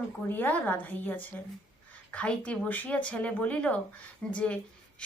নিয়ম করিয়া রাধাইয়াছেন। খাইতে বসিয়া ছেলে বলিল, যে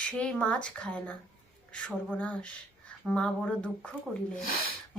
সেই মাছ খায় না, সর্বনাশ। মা বড় দুঃখ করিলেন।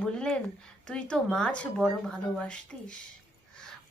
বললেন, তুই তো মাছ বড় ভালোবাসতিস।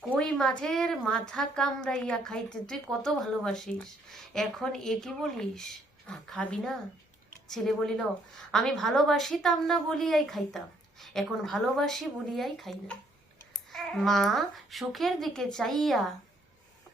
কই মাছের মাথা কামড়াইয়া খাইতে তুই কত ভালোবাসিস? এখন এ কি বলিস? খাবি না? ছেলে বলিল, আমি ভালোবাসিতাম না বলিয়াই খাইতাম। এখন ভালোবাসি বলিয়াই খাই না। মা সুখের দিকে চাইয়া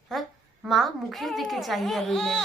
হ্যাঁ? মা মুখের দিকে চাইয়া রইলেন।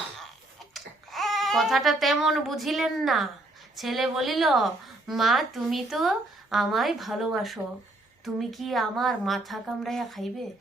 কথাটা তেমন বুঝিলেন না। ছেলে বলিল, মা, তুমি তো আমায় ভালোবাসো। তুমি কি আমার মাথা কামড়াইয়া খাইবে?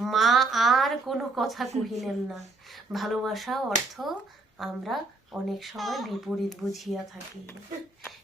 মা আর কোনো কথা কহিলেন না। ভালোবাসা অর্থ আমরা অনেক সময় বিপরীত বুঝিয়া থাকি।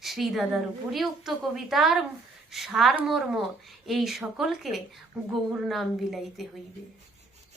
শ্রীদাদার উপরই উক্ত কবিতার সারমর্ম এই সকলকে গৌর নাম বিলাইতে হইবে।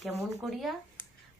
কেমন করিয়া?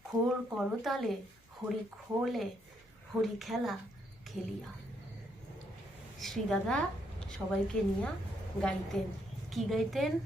খোল করতালে হরি খোলে হরি খেলা খেলিয়া। শ্রী দাদা সবাইকে নিয়া গাইতেন। কি গাইতেন?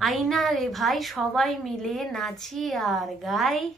আইনা রে ভাই সবাই মিলে নাচি আর গাই।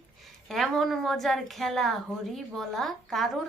এমন মজার খেলা হরি বলা কারোর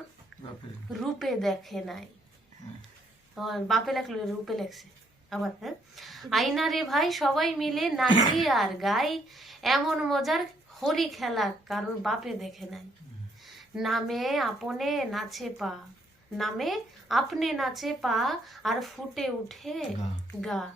রূপে দেখে নাই। বাপে লেখলো রূপে লেখছে। আবার হ্যাঁ? আইনা রে ভাই সবাই মিলে নাচি আর গাই। এমন মজার হরি খেলা কারোর বাপে দেখে নাই। নামে আপনে নাচে পা নামে আপনি নাচে পা আর ফুটে উঠে গা।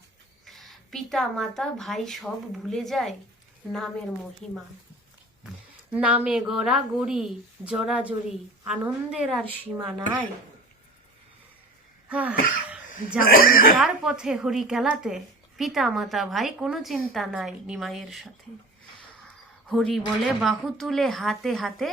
পিতা মাতা ভাই সব ভুলে যায় নামের মহিমা। নামে গড়া গড়ি জড়াজড়ি আনন্দের আর সীমা নাই। যার পথে হরি খেলাতে পিতা মাতা ভাই, কোনো চিন্তা নাই নিমাইয়ের সাথে। হরি বলে, বাহু তুলে হাতে হাতে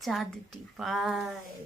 চাঁদটি পায়।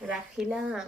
রাখিলাম।